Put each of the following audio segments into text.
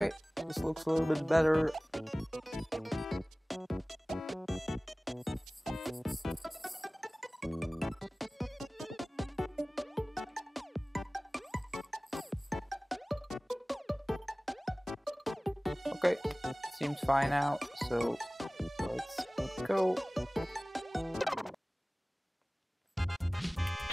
Okay, this looks a little bit better. Okay, seems fine now, so let's go.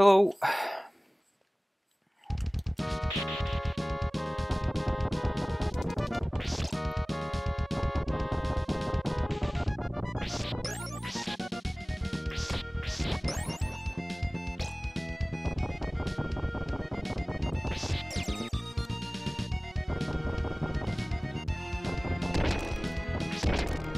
Hello.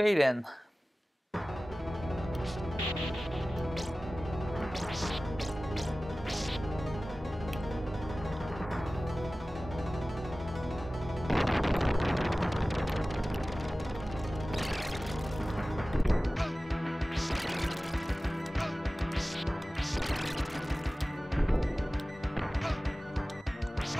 Okay then.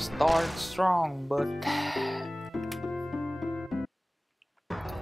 Start strong, but...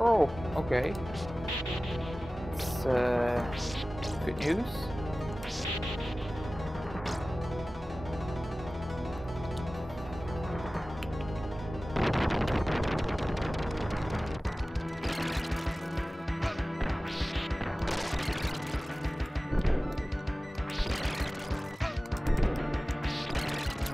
Oh, okay. It's uh, good news.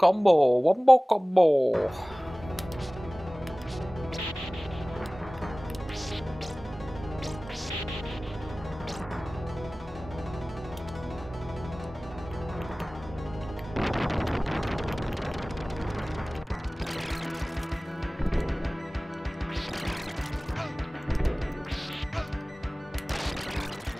Combo, wombo combo.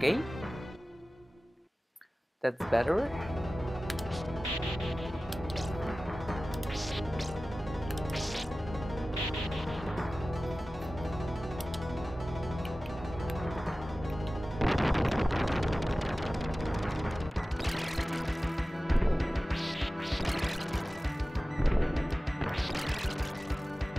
Okay. That's better.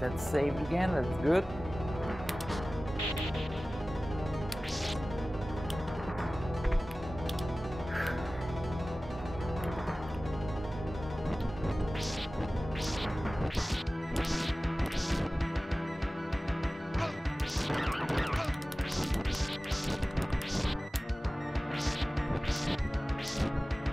That's saved again,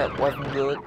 That wasn't good.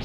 Oh,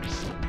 damn.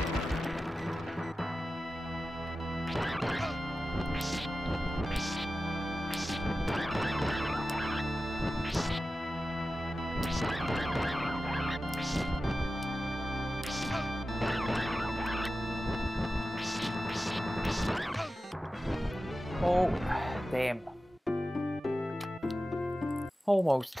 Almost.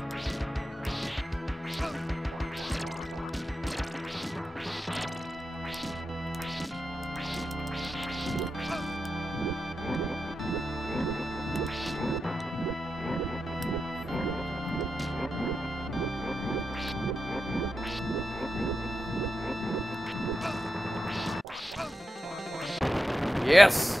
Yes!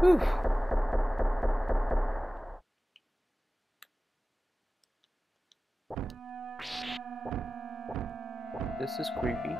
Whew. This is creepy.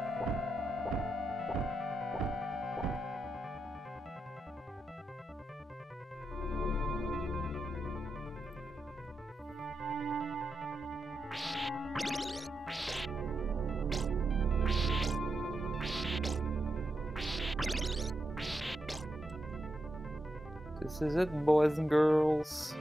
Is it, boys and girls.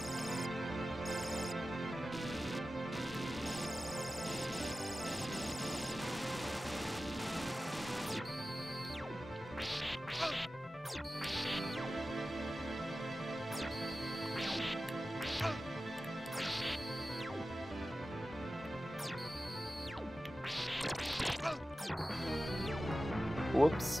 Whoops.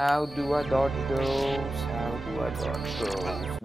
How do I dodge those? How do I dodge those?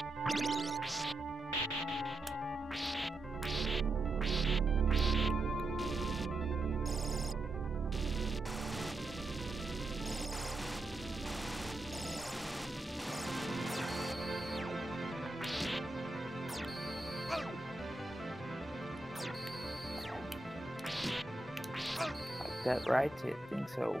That, right? I think so.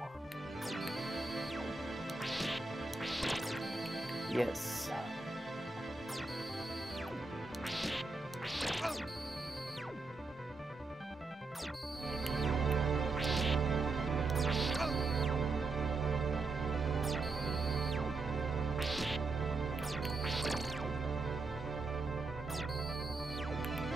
Yes.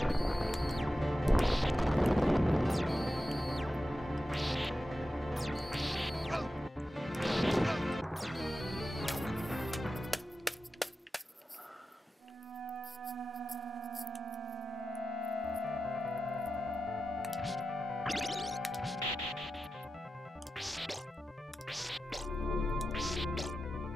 You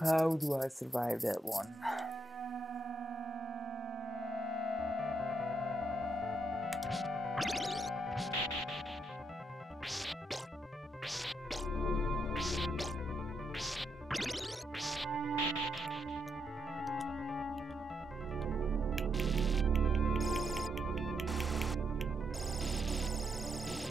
How do I survive that one?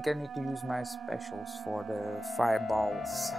think I need to use my specials for the fireballs.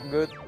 Not good. Good.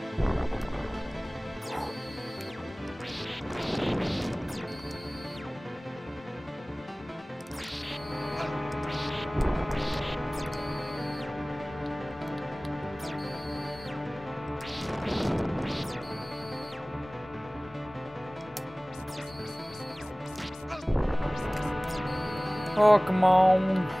Oh, come on.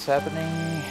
What's happening.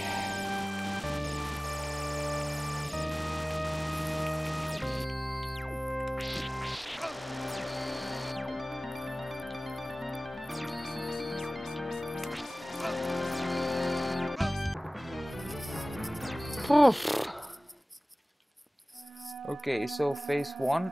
Okay, so phase one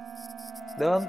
done.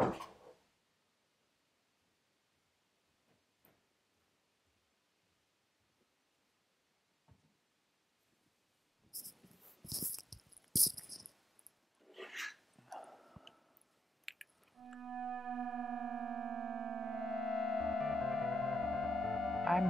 I'm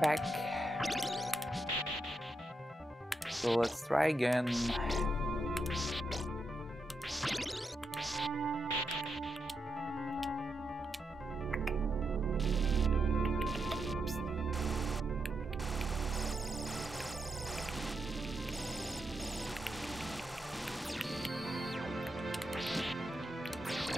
back. So let's try again.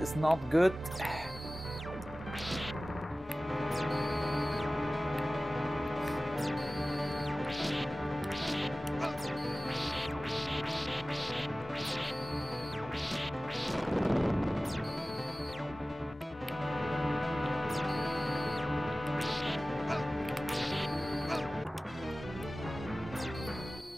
Is not good.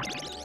you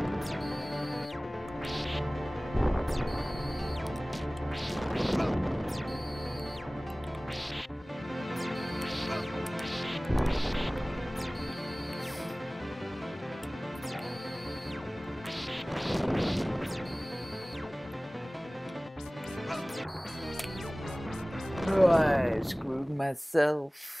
myself.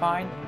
Fine.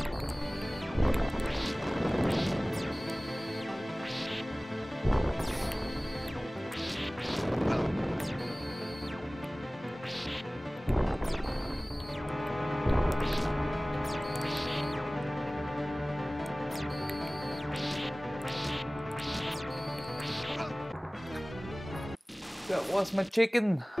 Was my chicken. I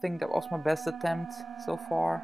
think that was my best attempt so far.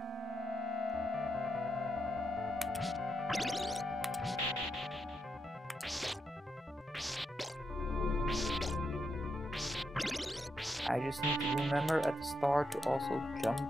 I just need to remember at the start to also jump,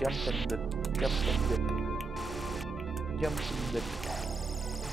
jump and dip, jump and dip, jump and dip,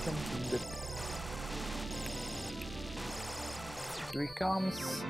jump and dip. Here he comes,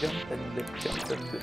jump and dip, jump and dip.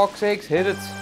Fuck's sakes, hit it.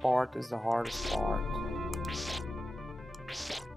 part is the hardest part. Let's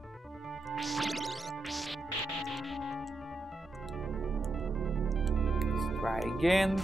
try again.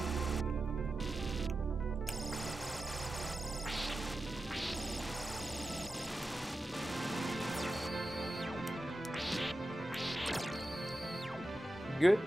Good.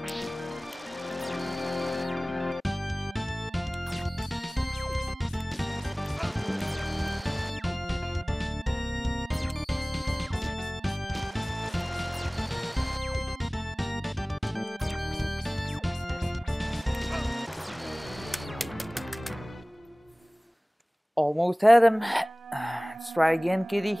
Almost had him. Let's try again, kitty.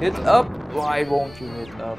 Hit up? Why won't you hit up?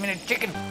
The chicken.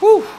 Whew.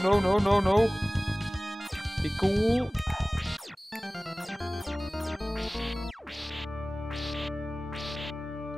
No, no, no, no. Be cool.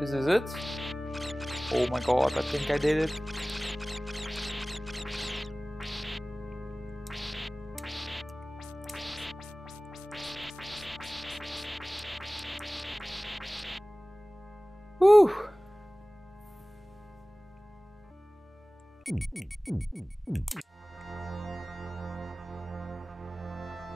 This is it. Oh my god, I think I did it.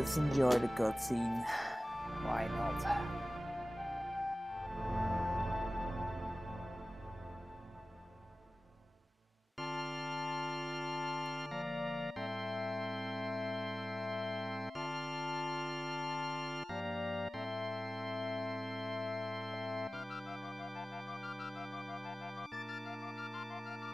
Let's enjoy the cutscene. Why not?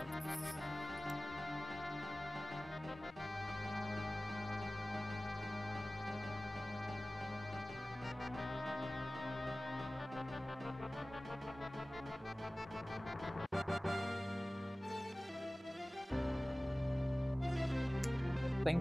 Konami.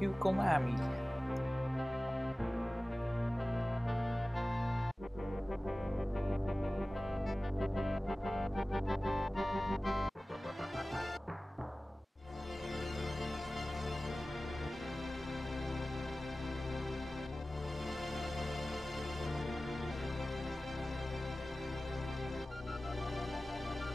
you, the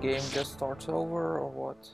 game just starts over or what?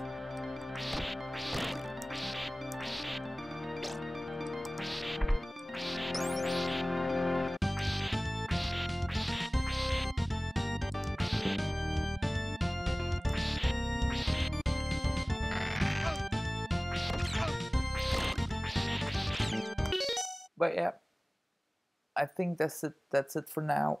Think that's it. That's it for now.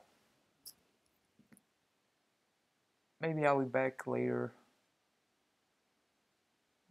Maybe I'll be back later.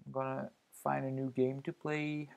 I'm gonna find a new game to play.